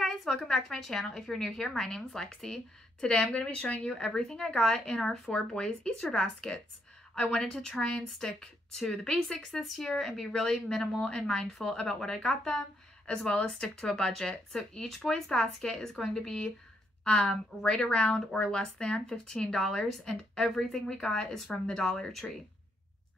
guys, welcome back to my channel. If you're new here, my name is Lexy. Today I'm going to be showing you everything I got in our four boys Easter baskets. I wanted to try and stick to the basics this year and be really minimal and mindful about what I got them, as well as stick to a budget. So each boy's basket is going to be um, right around or less than $15 and everything we got is from the Dollar Tree.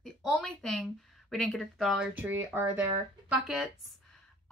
The only thing we didn't get at the Dollar Tree are their buckets,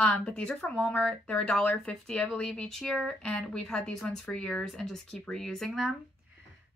um, but these are from Walmart. They're $1.50, I believe, each year, and we've had these ones for years and just keep reusing them.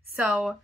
So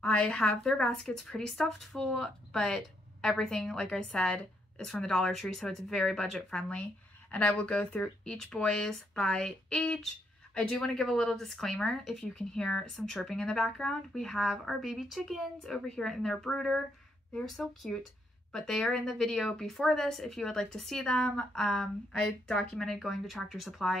I have their baskets pretty stuffed full, but everything, like I said, is from the Dollar Tree, so it's very budget friendly. And I will go through each boys by age. I do want to give a little disclaimer if you can hear some chirping in the background. We have our baby chickens over here in their brooder. They're so cute but they are in the video before this if you would like to see them. Um, I documented going to Tractor Supply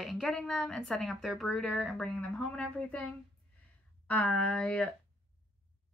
and getting them and setting up their brooder and bringing them home and everything. I,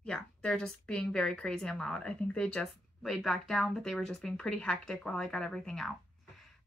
yeah, they're just being very crazy and loud. I think they just laid back down, but they were just being pretty hectic while I got everything out.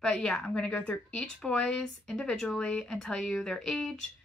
But yeah, I'm going to go through each boys individually and tell you their age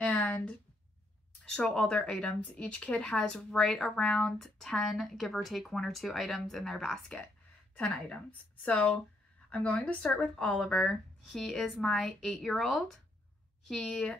and show all their items. Each kid has right around 10, give or take one or two items in their basket. 10 items. So I'm going to start with Oliver. He is my eight-year-old. He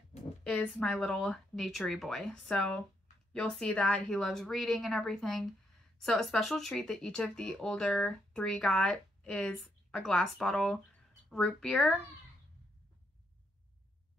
is my little naturey boy. So you'll see that he loves reading and everything. So a special treat that each of the older three got is a glass bottle root beer.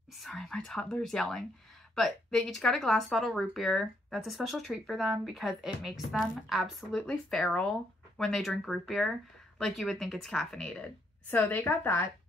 Sorry, my toddler's yelling. But they each got a glass bottle root beer. That's a special treat for them because it makes them absolutely feral when they drink root beer. Like you would think it's caffeinated. So they got that.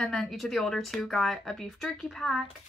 And then each of the older two got a beef jerky pack.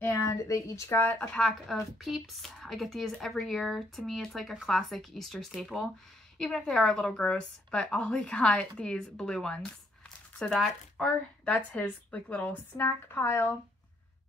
And they each got a pack of Peeps. I get these every year. To me, it's like a classic Easter staple. Even if they are a little gross. But Ollie got these blue ones. So that are that's his like little snack pile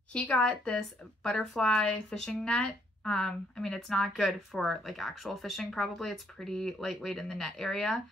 he got this butterfly fishing net. Um, I mean, it's not good for like actual fishing probably. It's pretty lightweight in the net area.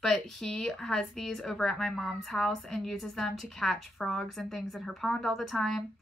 But he has these over at my mom's house and uses them to catch frogs and things in her pond all the time.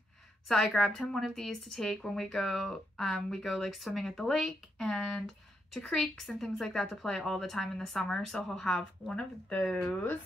So I grabbed him one of these to take when we go, um, we go like swimming at the lake and to creeks and things like that to play all the time in the summer. So he'll have one of those.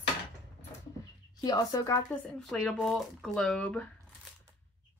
He also got this inflatable globe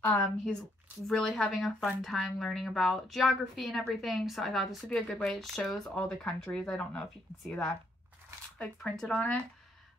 um, he's really having a fun time learning about geography and everything. So I thought this would be a good way. It shows all the countries. I don't know if you can see that like printed on it,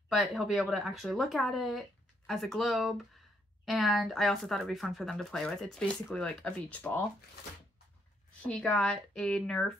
but he'll be able to actually look at it as a globe. And I also thought it'd be fun for them to play with. It's basically like a beach ball. He got a Nerf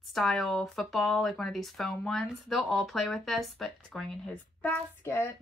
style football, like one of these foam ones. They'll all play with this, but it's going in his basket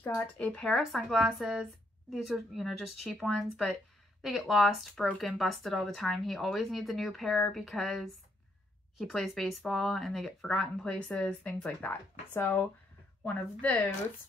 got a pair of sunglasses. These are, you know, just cheap ones, but they get lost, broken, busted all the time. He always needs a new pair because he plays baseball and they get forgotten places, things like that. So one of those,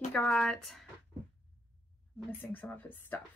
he got, I'm missing some of his stuff.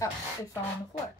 Oh, it fell on the floor.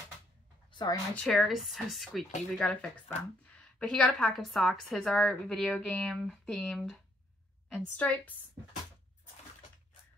Sorry, my chair is so squeaky. We gotta fix them. But he got a pack of socks. His are video game themed and stripes.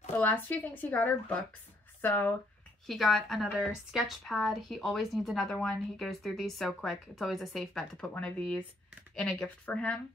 The last few things he got are books. So he got another sketch pad. He always needs another one. He goes through these so quick. It's always a safe bet to put one of these in a gift for him.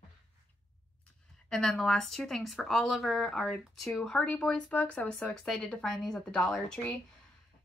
And then the last two things for Oliver are two Hardy Boys books. I was so excited to find these at the Dollar Tree.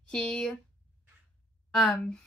He um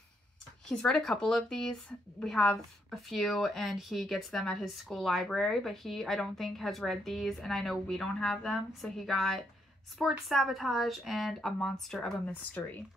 he's read a couple of these. We have a few and he gets them at his school library, but he, I don't think, has read these and I know we don't have them. So he got Sports Sabotage and A Monster of a Mystery.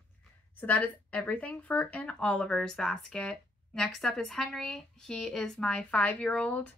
So that is everything for in Oliver's basket. Next up is Henry. He is my five-year-old.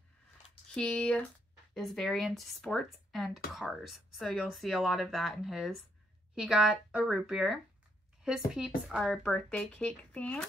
He is very into sports and cars. So you'll see a lot of that in his. He got a root beer. His peeps are birthday cake themed.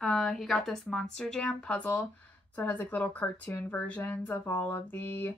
Uh, he got this Monster Jam puzzle. So it has like little cartoon versions of all of the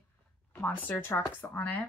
monster trucks on it.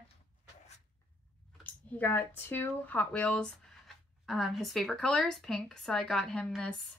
He got two Hot Wheels. Um, his favorite color is pink. So I got him this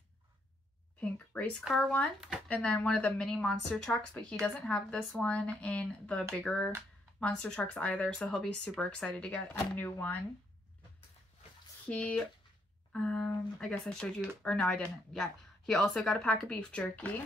pink race car one. And then one of the mini monster trucks. But he doesn't have this one in the bigger monster trucks either, so he'll be super excited to get a new one. He, um, I guess I showed you, or no, I didn't yet. He also got a pack of beef jerky.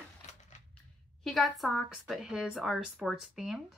He got socks, but his are sports themed.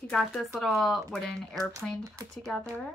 He got this little wooden airplane to put together.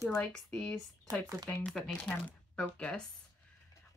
He likes these types of things that make him focus.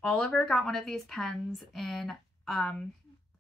Oliver got one of these pens in, um,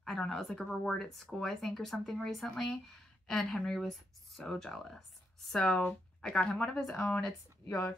I don't know, it was like a reward at school, I think, or something recently. And Henry was so jealous. So I got him one of his own. It's, you'll,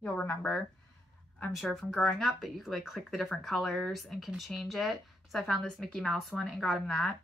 you'll remember, I'm sure from growing up, but you like click the different colors and can change it. So I found this Mickey Mouse one and got him that.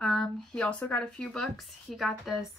Um, he also got a few books. He got this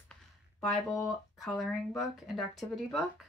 Bible coloring book and activity book.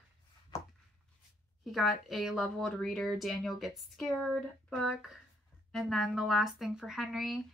He got a leveled reader Daniel Gets Scared book. And then the last thing for Henry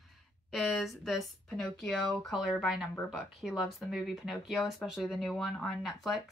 is this Pinocchio color by number book. He loves the movie Pinocchio, especially the new one on Netflix.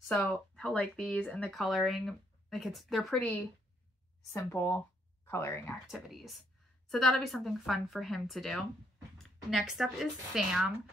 So he'll like these and the coloring, like it's, they're pretty simple coloring activities. So that'll be something fun for him to do. Next up is Sam.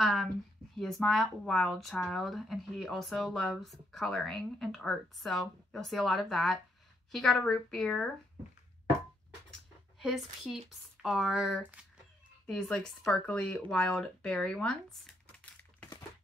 Um, he is my wild child and he also loves coloring and art. So you'll see a lot of that. He got a root beer. His peeps are these like sparkly wild berry ones.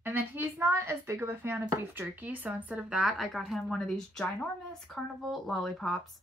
And then he's not as big of a fan of beef jerky. So instead of that, I got him one of these ginormous carnival lollipops.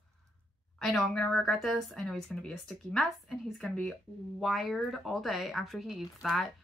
I know I'm going to regret this. I know he's going to be a sticky mess and he's going to be wired all day after he eats that.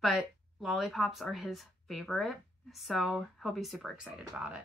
But lollipops are his favorite. So he'll be super excited about it.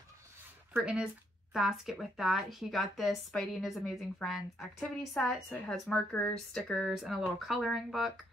For in his basket with that, he got this Spidey and His Amazing Friends activity set. So it has markers, stickers, and a little coloring book.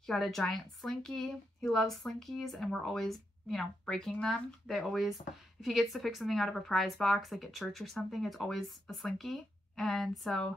He got a giant slinky. He loves slinkies and we're always, you know, breaking them. They always, if he gets to pick something out of a prize box, like at church or something, it's always a slinky. And so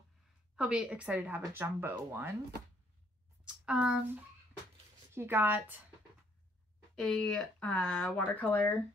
he'll be excited to have a jumbo one. Um, he got a uh, watercolor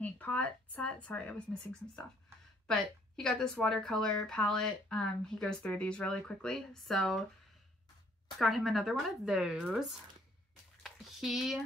paint pot set. Sorry, I was missing some stuff. But he got this watercolor palette. Um, he goes through these really quickly. So got him another one of those. He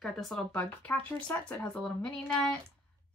got this little bug catcher set. So it has a little mini net,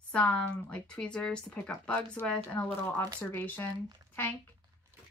some like tweezers to pick up bugs with, and a little observation tank.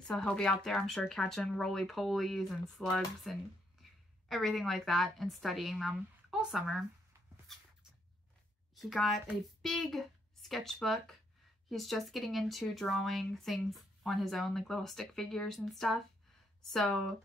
So he'll be out there, I'm sure, catching roly-polies and slugs and everything like that and studying them all summer. He got a big sketchbook. He's just getting into drawing things on his own, like little stick figures and stuff. So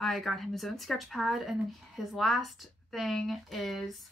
I got him his own sketch pad. And then his last thing is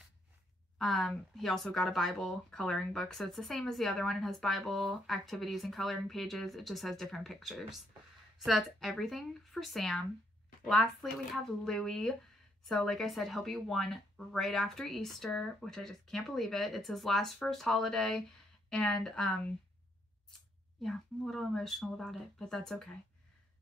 um, he also got a Bible coloring book. So it's the same as the other one. It has Bible activities and coloring pages. It just has different pictures. So that's everything for Sam. Lastly, we have Louie. So like I said, he'll be one right after Easter, which I just can't believe it. It's his last first holiday. And um, yeah, I'm a little emotional about it, but that's okay.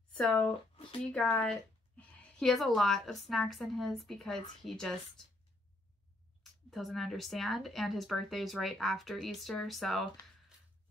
So he got, he has a lot of snacks in his because he just doesn't understand. And his birthday is right after Easter. So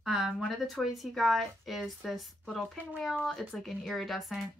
um, one of the toys he got is this little pinwheel. It's like an iridescent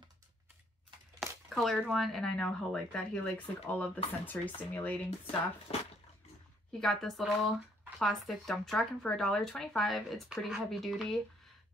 colored one and I know he'll like that. He likes like all of the sensory stimulating stuff. He got this little plastic dump truck and for $1.25 it's pretty heavy duty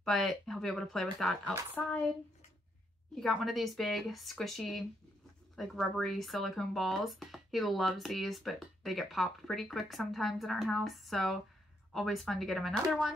but he'll be able to play with that outside. He got one of these big squishy like rubbery silicone balls. He loves these but they get popped pretty quick sometimes in our house so always fun to get him another one.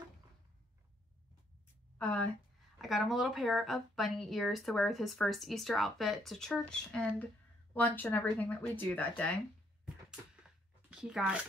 Uh, I got him a little pair of bunny ears to wear with his first Easter outfit to church and lunch and everything that we do that day. He got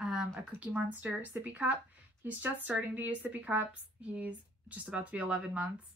um, a Cookie Monster sippy cup. He's just starting to use sippy cups. He's just about to be 11 months.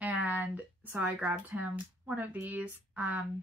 And so I grabbed him one of these. Um,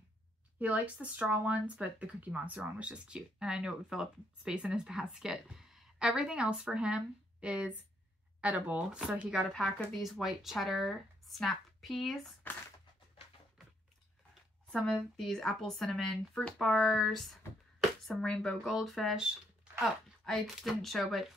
he likes the straw ones, but the Cookie Monster one was just cute. And I knew it would fill up space in his basket. Everything else for him is edible. So he got a pack of these white cheddar snap peas. Some of these apple cinnamon fruit bars. Some rainbow goldfish. Oh, I didn't show, but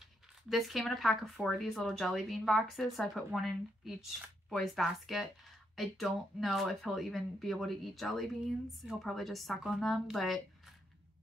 this came in a pack of four of these little jelly bean boxes. So I put one in each boy's basket. I don't know if he'll even be able to eat jelly beans. He'll probably just suck on them, but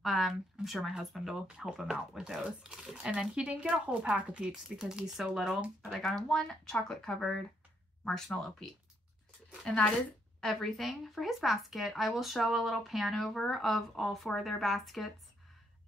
um, I'm sure my husband will help him out with those. And then he didn't get a whole pack of Peeps because he's so little, but I got him one chocolate covered marshmallow Peep. And that is everything for his basket. I will show a little pan over of all four of their baskets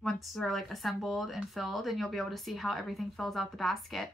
once they're like assembled and filled and you'll be able to see how everything fills out the basket.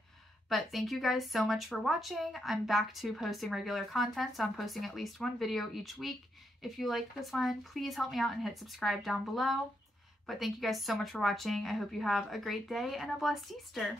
But thank you guys so much for watching. I'm back to posting regular content, so I'm posting at least one video each week. If you like this one, please help me out and hit subscribe down below. But thank you guys so much for watching. I hope you have a great day and a blessed Easter.